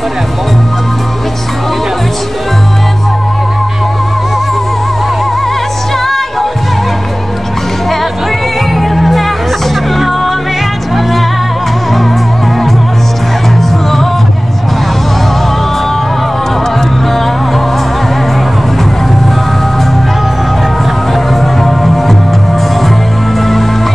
喝点